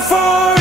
for